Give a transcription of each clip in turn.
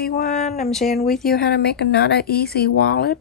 everyone, I'm sharing with you how to make another easy wallet.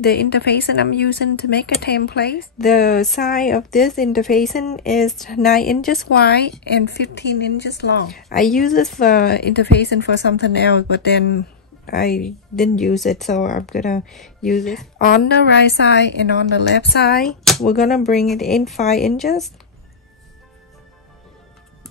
The interface I'm using to make a template. The size of this interface is 9 inches wide and 15 inches long. I use this for interfacing for something else, but then I didn't use it, so I'm gonna use it. On the right side and on the left side, we're gonna bring it in 5 inches.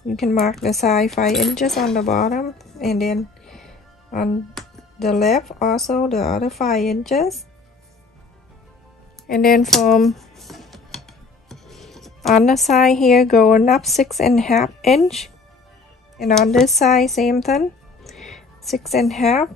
You can mark the size 5 inches on the bottom and then on the left also the other 5 inches. And then from on the side here going up six and a half inch. And on this side same thing six and a half.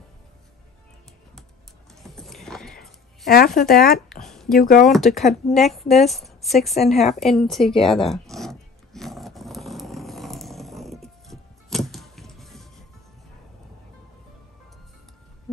After that you're going to connect this six and a half in together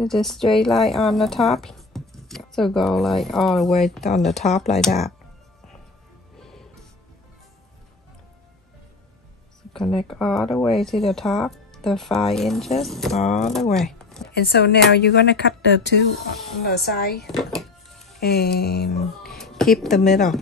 There's a straight line on the top. So go like all the way on the top like that. So connect all the way to the top, the five inches all the way. And so now you're gonna cut the two on the side and keep the middle.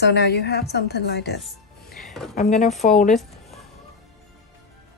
So now you have something like this. I'm gonna fold it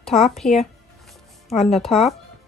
top here on the top.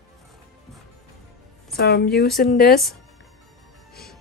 So I'm using this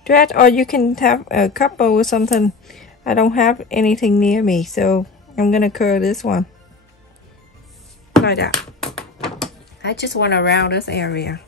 thread or you can have a couple or something. I don't have anything near me so I'm gonna curl this one like that. I just want to round this area.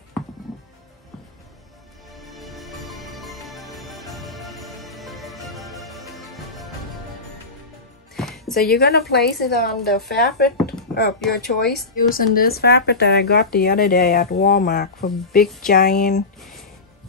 So you're gonna place it on the fabric of your choice using this fabric that I got the other day at Walmart for big giant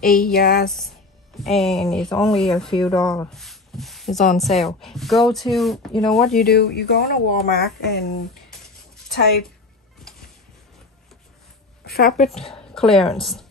8 yards and it's only a few dollars. It's on sale. Go to, you know what you do? You go on a Walmart and type fabric clearance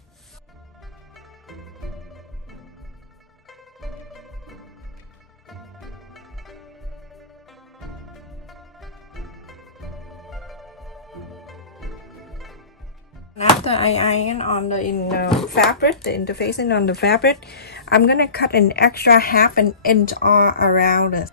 After I iron on the in the fabric, the interfacing on the fabric, I'm gonna cut an extra half an inch all around it.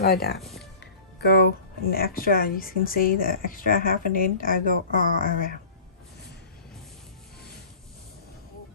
Like that. Go an extra, you can see the extra half an inch, I go all around.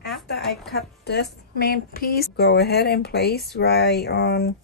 After I cut this main piece go ahead and place right on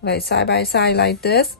like side by side like this.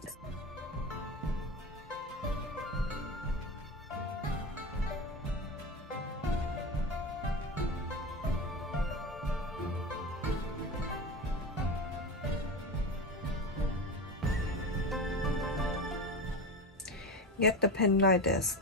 Get the pin like this.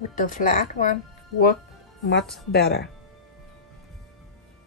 With the flat one work much better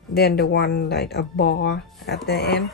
than the one like a bar at the end.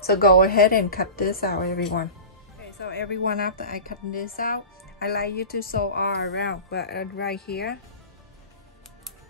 So go ahead and cut this out everyone. Okay so everyone after I cut this out I like you to sew all around but uh, right here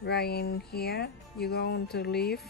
right in here you're going to leave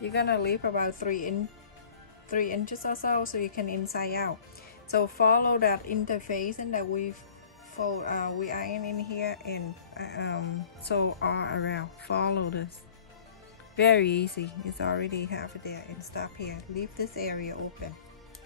you're gonna leave about three in three inches or so so you can inside out. So follow that interface and that we've fold uh, we iron in here and uh, um, sew all around. Follow this very easy. It's already half there and stop here. Leave this area open.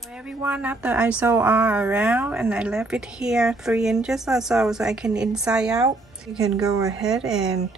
Everyone after I sew all around and I left it here three inches or so so I can inside out. You can go ahead and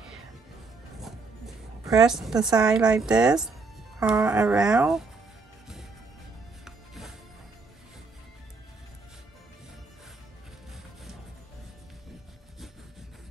press the side like this all around.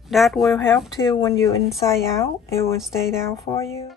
That will help too when you inside out. It will stay down for you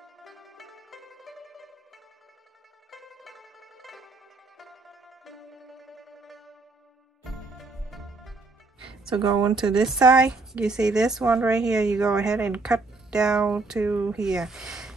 So go into this side. You see this one right here. You go ahead and cut down to here.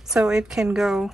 So it can go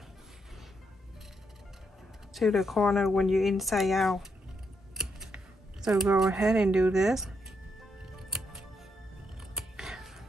to the corner when you inside out so go ahead and do this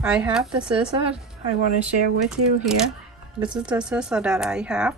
I have the scissors I want to share with you here this is the scissor that I have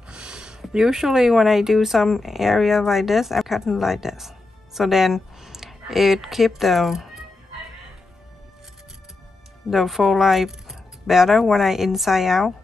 usually when I do some area like this I'm cutting like this so then it keep the the full light better when I inside out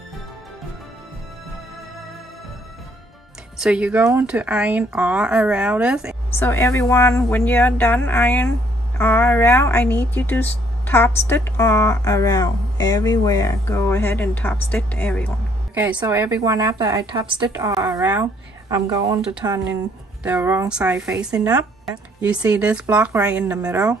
So you're going to iron all around this. So everyone, when you're done iron all around, I need you to top stitch all around everywhere. Go ahead and top stitch everyone. Okay, so everyone, after I top stitch all around, I'm going to turn in the wrong side facing up. You see this block right in the middle?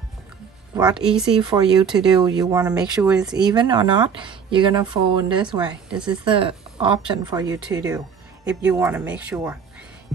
What easy for you to do, you want to make sure it's even or not, you're going to fold this way. This is the option for you to do if you want to make sure.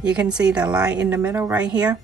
You can see the line in the middle right here.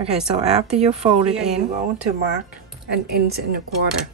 Okay, so after you fold it in, you go to mark an inch and a quarter.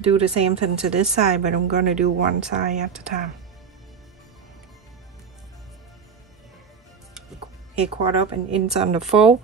Do the same thing to this side, but I'm going to do one side at a time. A quarter up and inch on the fold.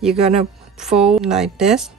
You're going to fold like this.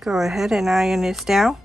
Go ahead and iron this down.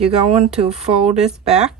You're going to fold this back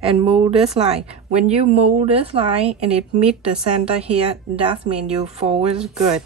and move this line. When you move this line and it meet the center here that means you fold it good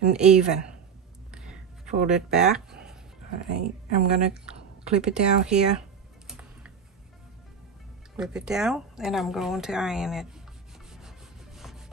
and even. Fold it back. Right, I'm gonna clip it down here. Clip it down and I'm going to iron it.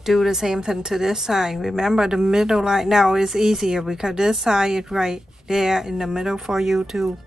Do the same thing to this side. Remember the middle line now is easier because this side is right there in the middle for you to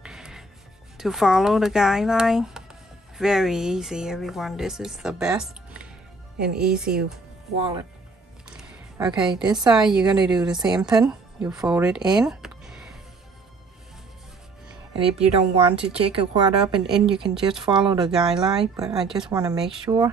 to follow the guideline. Very easy everyone. This is the best and easy wallet. Okay this side you're to do the same thing. You fold it in. And if you don't want to check a quad up and in you can just follow the guideline but I just want to make sure.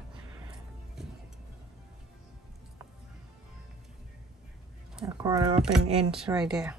A quarter up and inch right there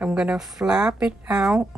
I'm gonna flap it out.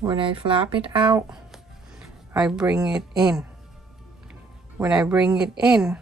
When I flap it out I bring it in. When I bring it in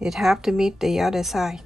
it have to meet the other side.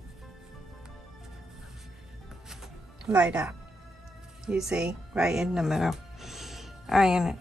Like that. You see right in the middle. Iron it.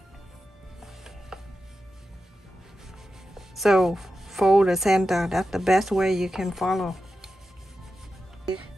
So fold the center. That's the best way you can follow.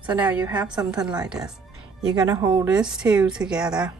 So now you have something like this. You're gonna hold this two together.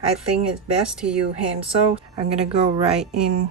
I think it's best to use hand sew. I'm gonna go right in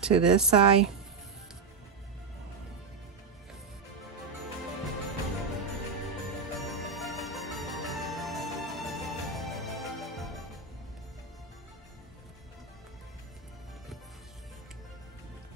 to this side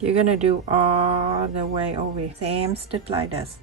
you're gonna do all the way over same stitch like this.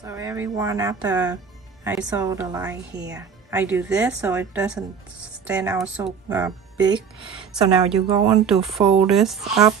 So everyone after I sew the line here. I do this so it doesn't stand out so uh, big. So now you're going to fold this up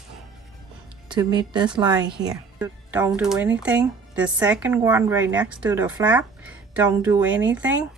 to meet this line here. Don't do anything. The second one right next to the flap. Don't do anything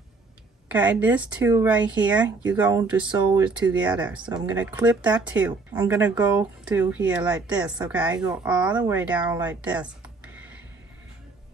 okay this two right here you're going to sew it together. So I'm gonna clip that too I'm gonna go through here like this okay? I go all the way down like this.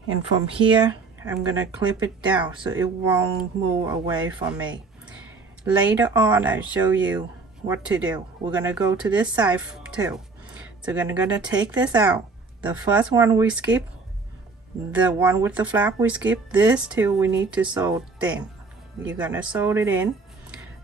And from here I'm gonna clip it down so it won't move away from me. Later on I'll show you what to do. We're gonna go to this side too. So we're gonna, gonna take this out. The first one we skip the one with the flap we skip this two we need to sew thin you're gonna sew it in.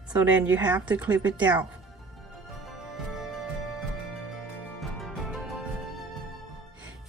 So then you have to clip it down.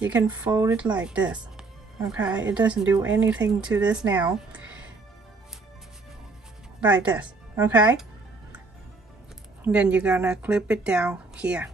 You can fold it like this okay? It doesn't do anything to this now. Like this okay? Then you're gonna clip it down here.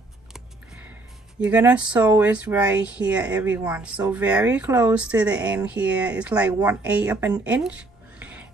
You're gonna sew it right here everyone. So very close to the end here. It's like one eighth of an inch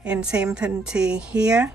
and same thing here.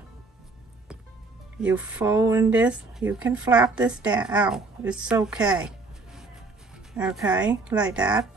You fold this. You can flap this down. Out it's okay. Okay like that.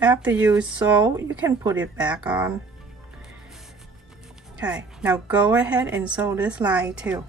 After you sew you can put it back on. Okay now go ahead and sew this line too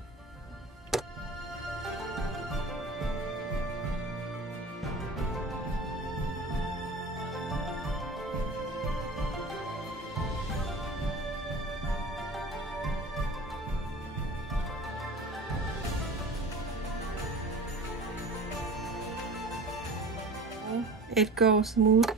goes smooth.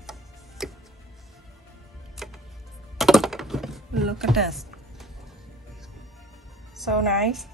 Look at this. So nice.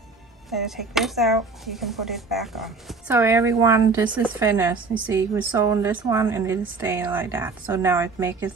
Then take this out. You can put it back on. So everyone. This is finished. You see we sewn this one and it is staying like that. So now it makes it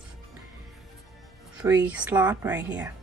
three slot right here.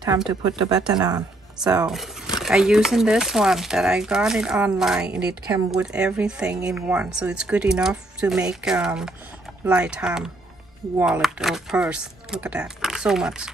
Time to put the button on. So I using this one that I got it online and it came with everything in one. So it's good enough to make um, lifetime wallet or purse. Look at that. So much.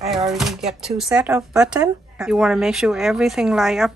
I already get two set of button. You want to make sure everything line up.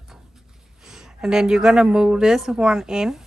And then you're gonna move this one in.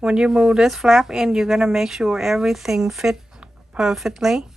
When you move this flap in you're gonna make sure everything fit perfectly.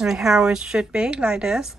Like how it should be like this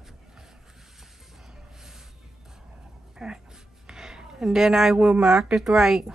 and then I will mark it right.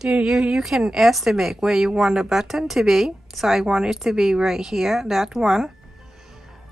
You, you you can estimate where you want the button to be. So I want it to be right here that one.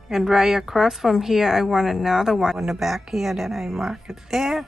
And right across from here I want another one on the back here then I mark it there.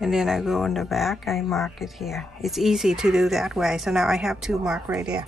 And then I go on the back I mark it here. It's easy to do that way. So now I have two mark right there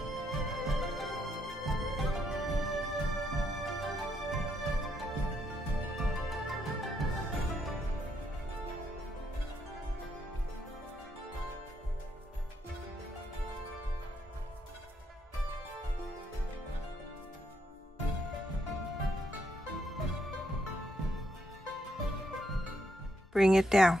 bring it down.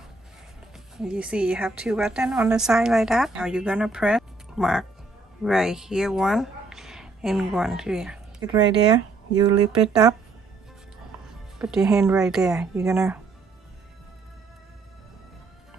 You see you have two buttons on the side like that. Now you're gonna press mark right here one and one here. It right there you lift it up. Put your hand right there. You're gonna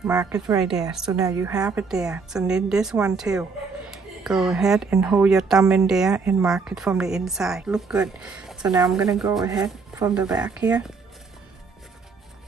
mark it right there. So now you have it there. So then this one too. Go ahead and hold your thumb in there and mark it from the inside. Look good. So now I'm gonna go ahead from the back here.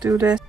Do this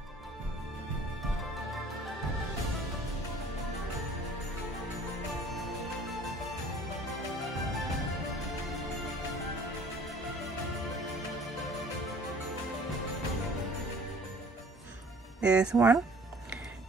there's one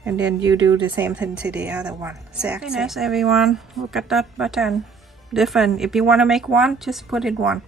and then you do the same thing to the other one. Exactly nice everyone. Look at that button. Different. If you want to make one just put it one.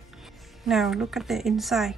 Now look at the inside.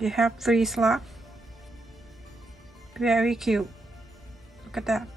You have three slots. Very cute. Look at that.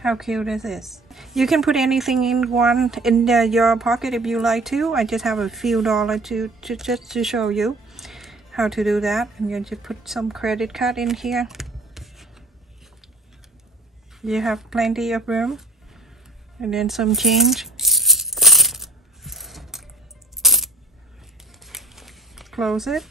How cute this is this? You can put anything in one in the, your pocket if you like to. I just have a few dollars to, to just to show you how to do that. I'm going to put some credit card in here. You have plenty of room. And then some change. Close it.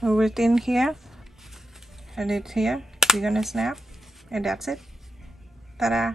Move it in here. And it's here. You're gonna snap. And that's it. Ta-da!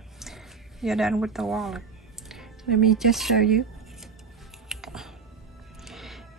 You're done with the wallet. Let me just show you.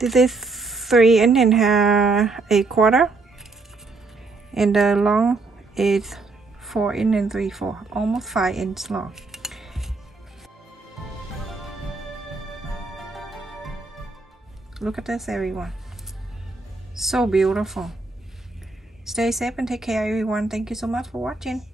This is three and a quarter. And the long is four and three four almost five inch long. Look at this everyone. So beautiful. Stay safe and take care everyone. Thank you so much for watching